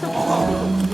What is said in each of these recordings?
감사합니다.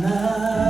了